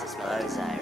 That's smell of desire.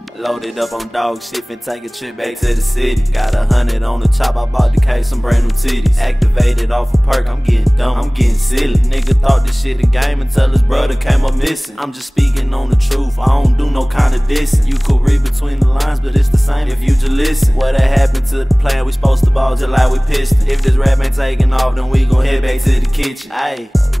Loaded up on dog shit and take a trip back to the city. Got a hundred on the top, I bought the case, some brand new titties. Activated off a perk, I'm getting dumb, I'm getting silly. Nigga thought this shit a game until his brother came up missing. I'm just speaking on the truth, I don't do no kind of dissing. You could read between the lines, but it's the same if you just listen. What happened to the plan? We supposed to ball just like we pissed. If this rap ain't taking off, then we gon' head back to the kitchen. Ayy.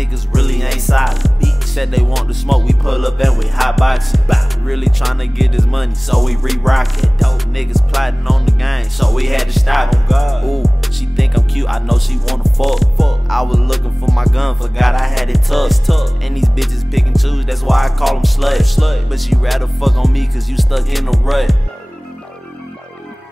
Niggas really ain't solid. Bitch said they want to smoke, we pull up and we hot boxing. Really tryna get this money, so we re-rock it. Dope niggas plotting on the game, so we had to stop it. Ooh, she think I'm cute, I know she wanna fuck. fuck. I was looking for my gun, forgot I had it tucked. And these bitches pick and choose, that's why I call them slut. slut. But she rather fuck on me, cause you stuck in a rut.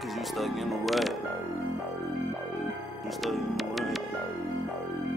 Cause you stuck in a rut. You stuck in the run.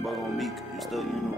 Fuck on me, 'cause you stuck in the run.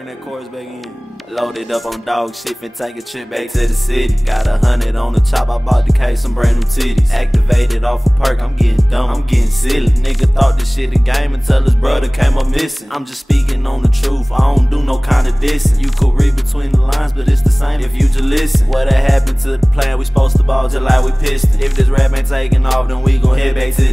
Bring that chorus back in. Loaded up on dog shit and take a trip back to the city. Got a hundred on the top, I bought the case, some brand new titties. Activated off a perk, I'm getting dumb, I'm getting silly. Nigga thought this shit a game until his brother came up missing. I'm just speaking on the truth, I don't do no kind of dissing. You could read between the lines, but it's the same if you just listen. What happened to the plan? We supposed to ball just like we pissed. it. If this rap ain't taking off, then we gon' head back to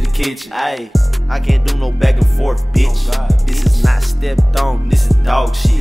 the kitchen. Ayy, I can't do no back and forth, bitch. This is not stepped on, this is dog shit.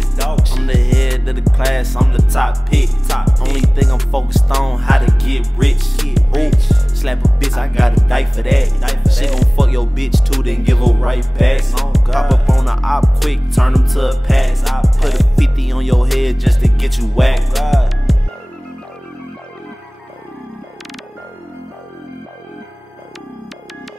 I'm the head of the class, I'm the top pick. Only thing I'm focused on, how to get rich. Ooh, slap a bitch, I got a die for that. She gon' fuck your bitch too, then give her right back. Oh, Pop up on the op quick, turn them to a pass. I put a 50 on your head just to get you whacked.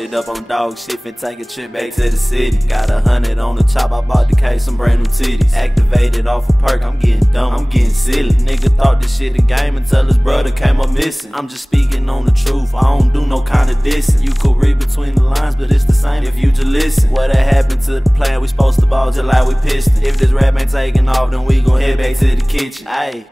Loaded up on dog shit and take a trip back to the city. Got a hundred on the top, I bought the case, some brand new titties. Activated off a perk, I'm getting dumb, I'm getting silly. Nigga thought this shit a game until his brother came up missing. I'm just speaking on the truth, I don't do no kind of dissing. You could read between the lines, but it's the same if you just listen. What happened to the plan? We supposed to ball just like we pissed. it. If this rap ain't taking off, then we gon' head back to the kitchen. Ayy.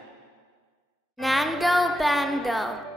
Nando Bando.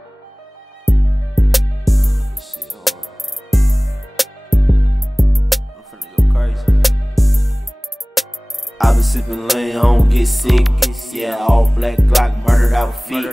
Sipping lean, I don't get sick. Yeah, all black Glock murdered our feet.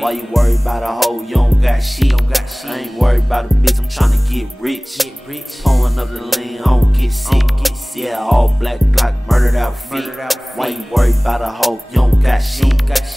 Why you worried about a hoe? You don't got shit. I ain't worried about a bitch, I'm tryna get rich. Pulling up the lean, I don't get sick. Yeah, all black Glock murdered our feet. Why you worried about a hoe? You don't got shit.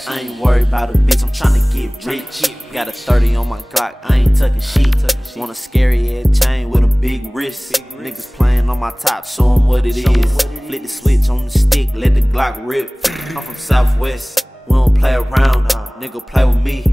I ain't worried about a bitch, I'm tryna get rich. Got a 30 on my Glock, I ain't tucking shit. Want a scary ass chain with a big wrist. Niggas playing on my top, show 'em what it is. Flip the switch on the stick, let the Glock rip. I'm from Southwest, we don't play around. Nigga play with me,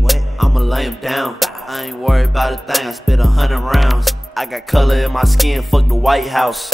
I'ma lay him down. I ain't worried about a thing, I spit a hundred rounds. I got color in my skin, fuck the White House.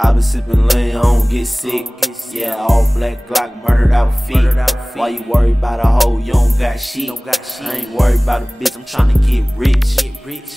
I been sipping lean, I don't get sick. Yeah, all black Glock murdered our feet. Why you worried about a hoe? You don't got shit. I ain't worried about a bitch, I'm tryna get rich.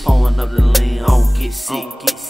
Pulling up the lean, I don't get sick.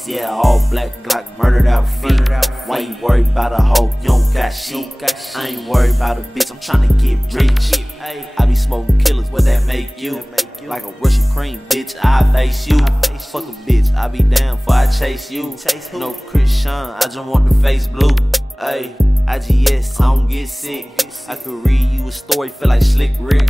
Yeah, all black Glock murdered our feet. Why you worried about a hoe? You don't got shit. I ain't worried about a bitch, I'm tryna get rich. I be smoking killers, what that make you? Like a Russian cream, bitch, I face you. Fuck a bitch, I be down for I chase you. No Christian, I just want the face blue. Ayy, IGS, I don't get sick. I could read you a story, feel like Slick Rick.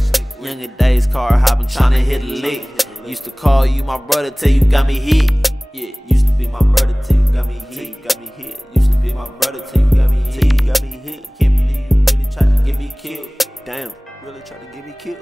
Younger days, car hopping, tryna hit a lick. Used to call you my brother till you got me hit. Yeah, used to be my brother till you got me hit. Got me hit. Used to be my brother till you got me hit. Till you got me hit. Can't believe you really tried to get me killed. Damn, really tried to get me killed.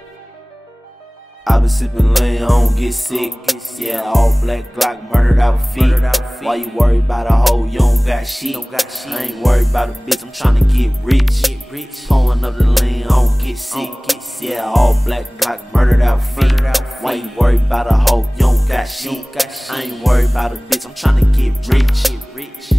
I been sipping lean, I don't get sick. Yeah, all black Glock murdered our feet. Why you worried about a hoe? You don't got shit. I ain't worried about a bitch, I'm tryna get rich. Pulling up the lean, I don't get sick. Yeah, all black Glock murdered our feet. Why you worried about a hoe? You don't got shit. I ain't worried about a bitch, I'm tryna get rich.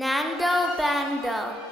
Nando Bando.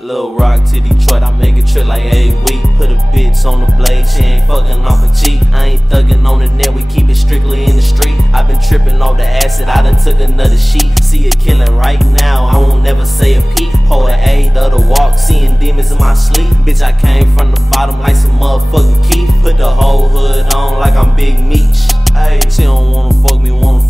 Lil Rock to Detroit, I make a trip like every week. Put a bitch on the blade, she ain't fucking off a cheek. I ain't thugging on the net, we keep it strictly in the street. i been tripping off the acid, I done took another sheet. See it killing right now, I won't never say a peep. Poet A, the other walk, seeing demons in my sleep. Bitch, I came from the bottom like some motherfucking Keith. Put the whole hood on like I'm Big Meech. Hey, she don't wanna fuck me, wanna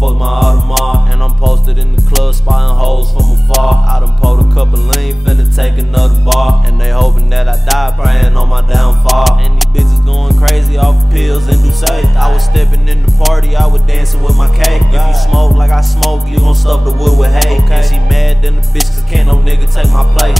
fuck my Audemars. And I'm posted in the club, spotting hoes from afar. I done pulled a couple lean, finna take another bar. And they hoping that I die, praying on my downfall. And these bitches going crazy off pills and do say. I was stepping in the party, I was dancing with my cake. If you smoke like I smoke, you gon' stuff the wood with hay. Okay. And she mad then the bitch, cause can't no nigga take my place.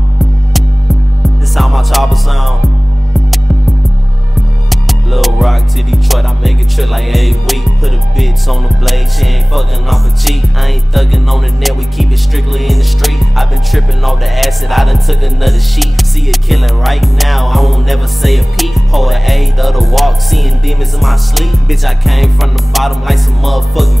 Took another sheet. See it killing right now, I won't never say a peep. Poet A, the walk, seeing demons in my sleep. Bitch, I came from the bottom like some motherfucking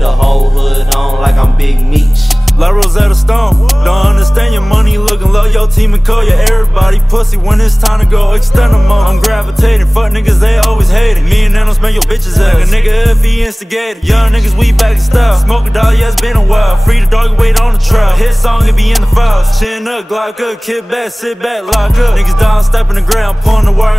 the whole hood on like I'm Big Meech. Like Rosetta Stone. Don't understand your money looking low. Your team and call you everybody pussy when it's time to go extend them I'm gravitating. Fuck niggas, they always hating. Me and don't spend your bitches ass. A nigga if he instigated. Young niggas, we back in style. Smoke a dollar, yeah, it's been a while. Free the dog, wait on the trial. Hit song, it be in the files. Chin up, Glock up, kid back, sit back, lock up. Niggas down, stepping the ground, pulling the wire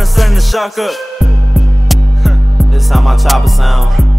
and sending the shock up. this how my chopper sound.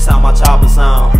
This how my chopper sound.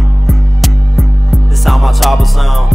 This how my chopper sound.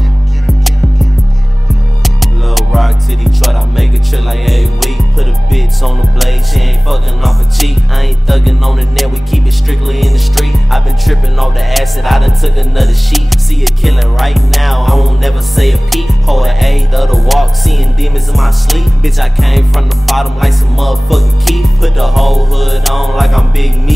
Lil Rock to Detroit, I make a trip like every week. Put a bitch on the blade, she ain't fucking off a cheek. I ain't thugging on the net, we keep it strictly in the street. i been tripping off the acid, I done took another sheet. See it killing right now, I won't never say a peep. Poet A, the other walk, seeing demons in my sleep. Bitch, I came from the bottom like some motherfucking Keith. Put the whole hood on like I'm Big Meech.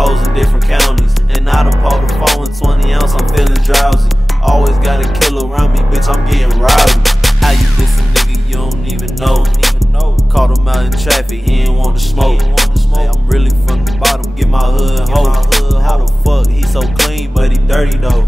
Hoes in different counties. And I done pulled the phone in 20 ounce, I'm feeling drowsy. Always got a killer around me, bitch, I'm getting rowdy. How you diss a nigga you don't even know? Even know. Caught him out in traffic, he ain't want to smoke. Hey, I'm really from the bottom, get my hood hoe. How the fuck he so clean, but he dirty though?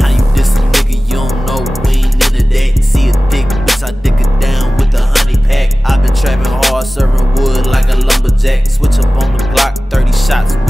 How you diss a nigga you don't know? We ain't into that. See a dick, bitch, I dick it down with a honey pack. i been trapping hard, serving wood like a lumberjack. Switch up on the Glock, 30 shots with the beam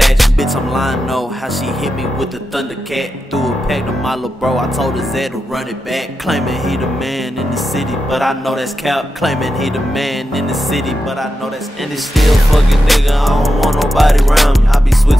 attached. Bitch, I'm lying, know how she hit me with the Thundercat. Threw a pack to my little bro, I told her Zed to run it back. Claiming he the man in the city, but I know that's cap. Claiming he the man in the city, but I know that's and it's still fucking nigga. I don't want nobody around me. I be switching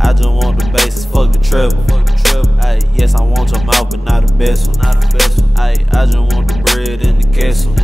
I just want the bases, fuck the treble. The. Ay, yes, I want your mouth, but not the best one. Not the best one. Ay, I just want the bread in the castle.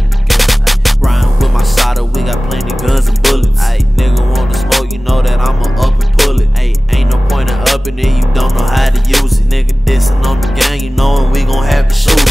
Riding with my solder, we got plenty guns and bullets. Ayy, nigga want to smoke, you know that I'ma up and pull it. Ayy, ain't no point in upping it, you don't know how to use it. Nigga dissing on the gang, you knowin' we gon' have to shoot.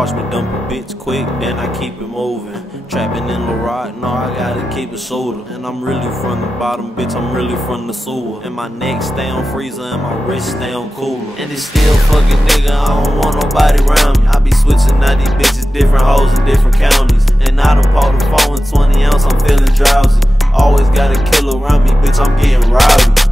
Watch me dump a bitch quick, then I keep it moving. Trapping in the rock, no, I gotta keep it shooter. And I'm really from the bottom, bitch, I'm really from the sewer. And my neck stay on freezer, and my wrist stay on cooler. And it's still fucking nigga, I don't want nobody around me. I be switching out these bitches, different hoes in different counties. And I done pulled the phone in 20 ounce, I'm feeling drowsy. Always got a killer around me, bitch, I'm getting rowdy.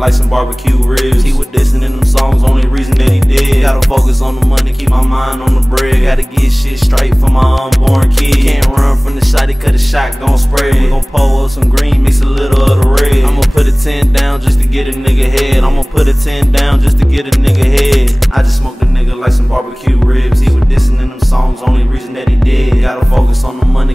Like some barbecue ribs. He was dissing in them songs, only reason that he did. Gotta focus on the money, keep my mind on the bread. Gotta get shit straight for my unborn kid. Can't run from the shotty, cut a shot, gon' spread. We gon' pull up some green, mix a little of the red. I'ma put a 10 down just to get a nigga head. I'ma put a 10 down just to get a nigga head. I just smoked a nigga like some barbecue ribs. He was dissing in them songs, only reason that he did. Gotta focus on the money,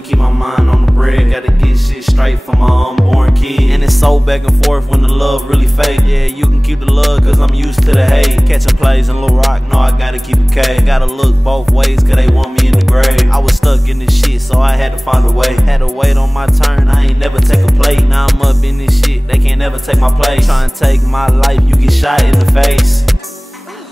keep my mind on the bread. Gotta get shit straight for my unborn kid. And it's so back and forth when the love really fake. Yeah, you can keep the love, cause I'm used to the hate. Catching plays in Little Rock, no, I gotta keep it K. Gotta look both ways, cause they want me in the grave. I was stuck in this shit, so I had to find a way. Had to wait on my turn, I ain't never take a plate. Now I'm up in this shit, they can't never take my place. Try and take my life, you get shot in the face.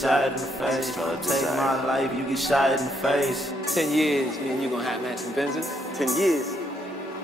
Shot in the face. Try to take my life, you get shot in the face. Ten years, me and you gonna have matching Benzes. Ten years.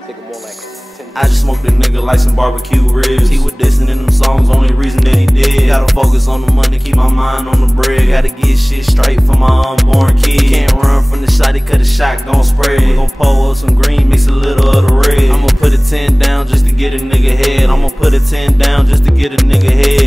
Think more like ten. I just smoked a nigga like some barbecue ribs. He was dissing in them songs, only reason that he did. Gotta focus on the money, keep my mind on the bread. Gotta get shit straight for my unborn kid. Can't run from the shot, he cut a shot, gon' spread. We gon' pull up some green, mix a little of the red. I'ma put a 10 down just to get a nigga head. I'ma put a 10 down just to get a nigga head.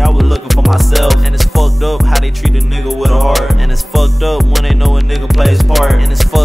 I was looking for myself. And it's fucked up how they treat a nigga with a heart. And it's fucked up when they know a nigga plays part. And it's fucked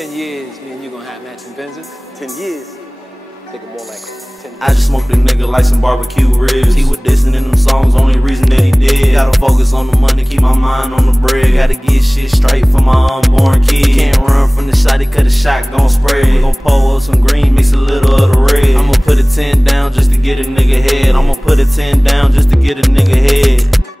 I just smoked a nigga like some barbecue ribs. He was dissing in them songs, only reason that he did. Gotta focus on the money, keep my mind on the bread. Gotta get shit straight for my unborn kid. Can't run from the shot, he cut a shotgun spread. We gon' pull up some green, mix a little of the red. I'ma put a 10 down just to get a nigga head. I'ma put a 10 down just to get a nigga head.